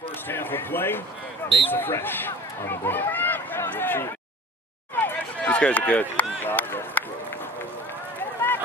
First half of play, Mesa Fresh on the board. These guys are good.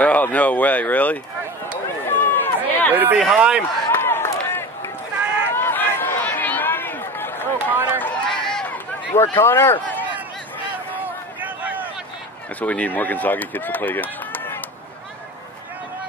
Oh, no way, really? Way to be Heim. Connor. Work, Connor. That's what we need, more Gonzaga kids to play against.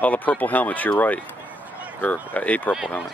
Oh, the purple helmets, you're right. Or uh, a purple helmet.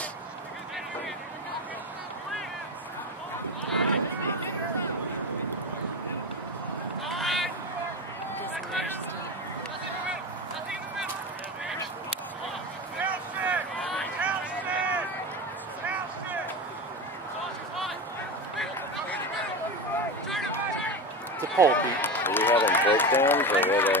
It's a pole, Pete. Are we having breakdowns or are they?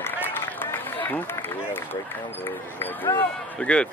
Hmm? Are we having breakdowns or is it good? They're good.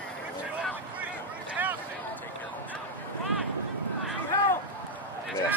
Yes.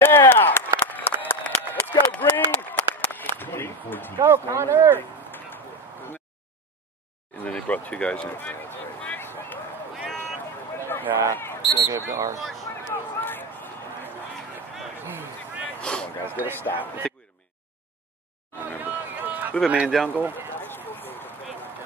Yeah. Let's go, Green. Go, Connor. And then they brought two guys in. Nah, I gave the arm. Come on, guys, get a stop. I think we had a man. Remember. We have a man down goal.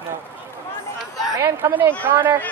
No. Man coming in, Connor.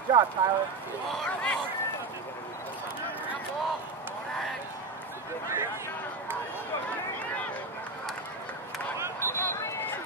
Good job, Tyler.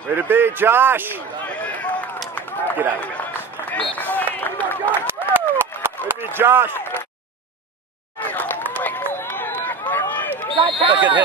Way to be, Josh. Get out of here. Yes. Way to be, Josh.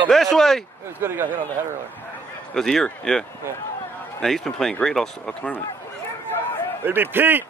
This way! It was good he got hit on the head earlier. It was a year, yeah. yeah. Now he's been playing great all, all tournament. It'd be, Pete.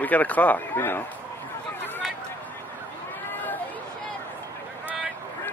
We got a clock, you know.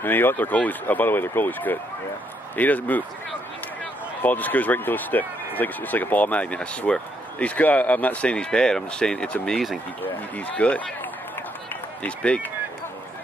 I mean, their goalie's. Oh, by the way, their goalie's good. Yeah. He doesn't move. Ball just goes right into his stick. It's like it's like a ball magnet. I swear. He's good. I'm not saying he's bad. I'm just saying it's amazing. He, Yeah. he- he's good. He's big.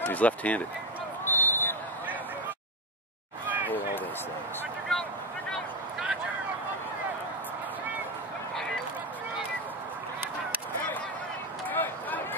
He's left-handed. Hold all those things.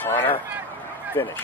Connor. Finish.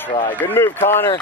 Good try. Good move, Connor.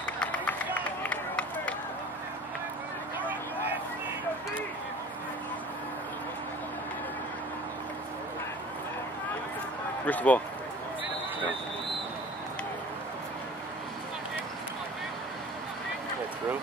First of all, Get through.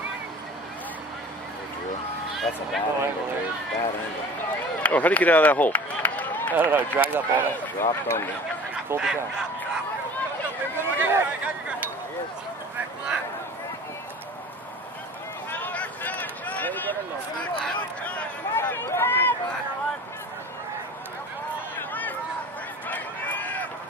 That's a bad angle, dude. Bad angle. oh, how do you get out of that hole? I don't know. Drag that ball. Dropped on me. Pulled it down.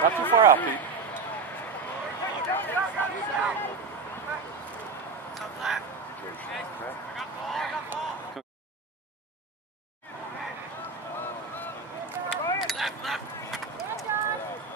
Not too far out, Pete.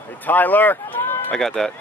Hey, Tyler. I got that.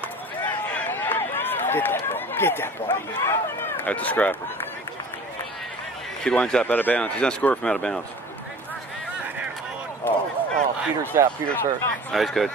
Get that ball. Get that ball. At the scrapper. Kid winds up out of bounds. He's not scoring from out of bounds. Oh, oh, Peter's out. Peter's hurt. Nice, good.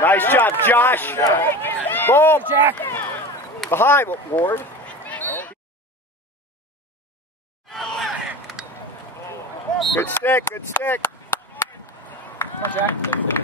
Nice job, Josh. Boom, Jack. Behind, Ward. Good stick, good stick. Come on, Jack.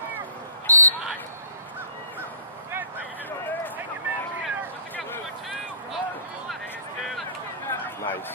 Nice.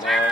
No.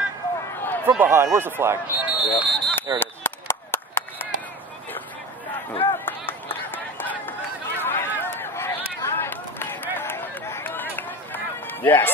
From behind. Where's the flag? Yep. There it is. Yes.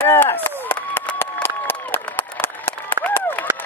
Yes.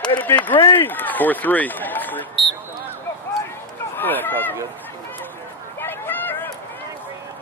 Way to be green. 4 3. Look at that crowd's good.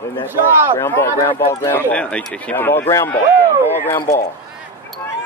In that ball. Ground ball, ground ball, ball. keep Ground ball, ground ball, ground ball, ground ball.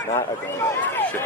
Not a ground ball. Shit.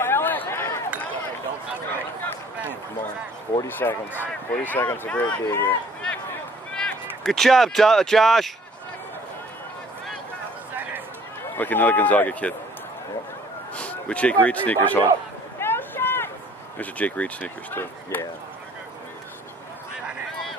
Come on. 40 seconds. 40 seconds of great day here. Good job, uh, Josh. Like another Gonzaga kid. Yep. With Jake Reed sneakers on. There's a Jake Reed sneakers too. Yeah.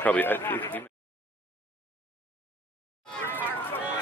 Probably. I, he, he,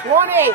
20.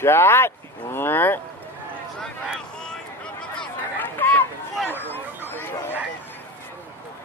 Shot. Alright.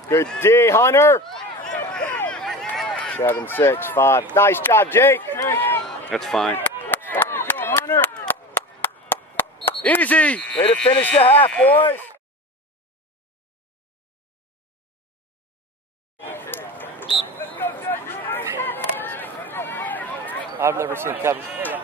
Good D, Hunter. Seven, six, five. Nice job, Jake. that's fine. Hunter. Easy. Way to finish the half, boys. I've never seen Kevin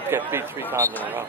get beat three times in a row.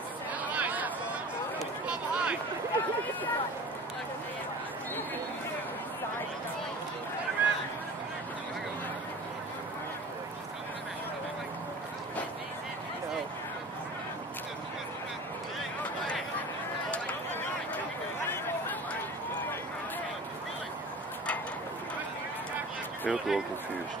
They look a little confused.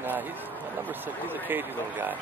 Nah, he's number six. He's a cagey little guy.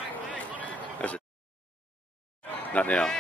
That's it. Not now.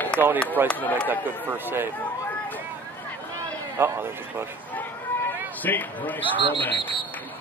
It's all needs Bryson to make that good first save. Uh oh, there's a push. St. Bryce Womack.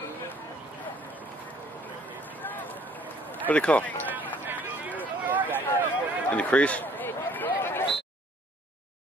What do they call? In the crease?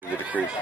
In the crease.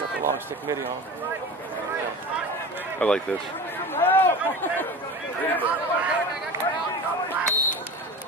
Got the long stick middie on. I like this. Come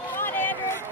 on, Andrew.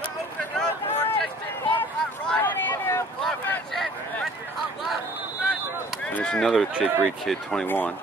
And there's another Jake Reed kid, 21.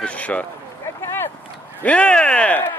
Here's a shot. Yeah!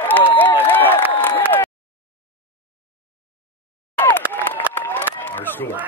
Our score.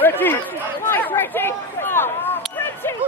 Richie. Richie.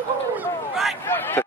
Oh, Richie.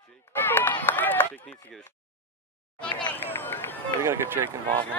Needs to get a We gotta get Jake involved.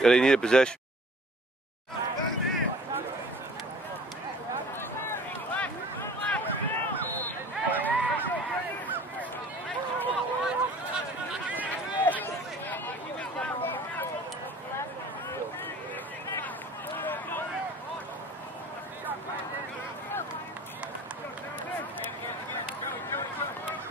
They need a possession.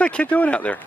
That kid doing out there?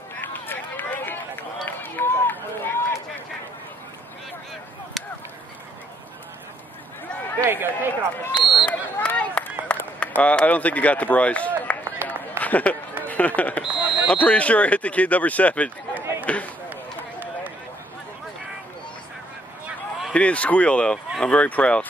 There you go. Take it off. Uh, I don't think he got the prize. I'm pretty sure I hit the kid number seven. he didn't squeal though. I'm very proud.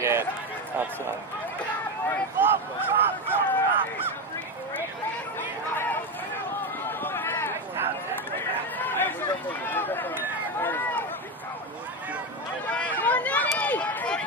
Yeah, outside.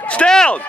It's down!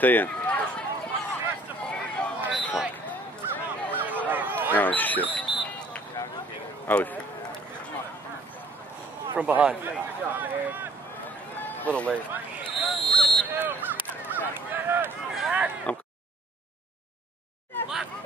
Eric, stay. Fuck. Oh shit. Oh, From behind. little late. I'm,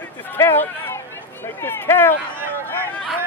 Make this count. Make this count.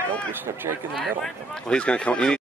Nope, we stuck Jake in the middle. well, he's gonna come. You uh, need,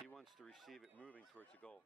he wants to receive it moving towards the goal.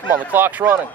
Come on, the clock's running.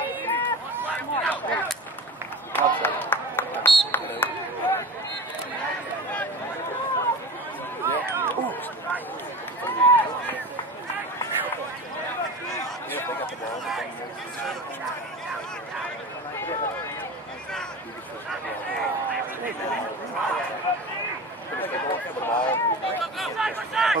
Oh,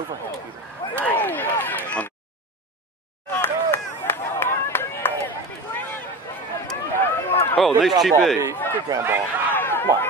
Good nice ball, GB. Pete. Good ground ball. Come on.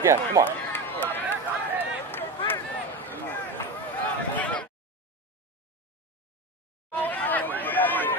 Again, come on.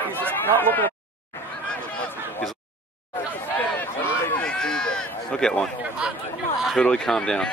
He's just not looking at Look at one. Totally calm down.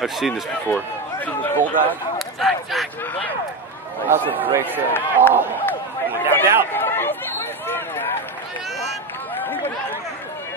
I've seen this before. this bulldog. That's a great save. Down, down.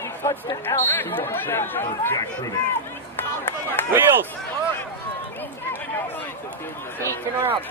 He touched it out. Two more saves Jack Prudent. Wheels. Pete, turn around.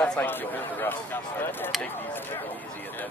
That's like you. Here's the rest. Take it easy, take it easy, and then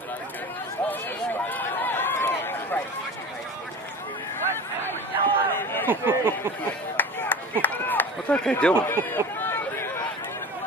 What's that guy doing?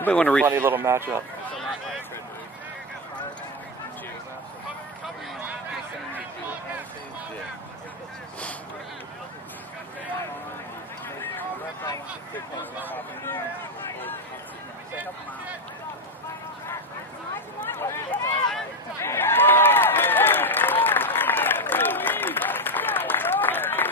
You might want to reach. funny little matchup.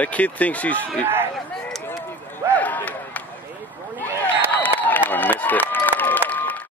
That kid thinks he's. he-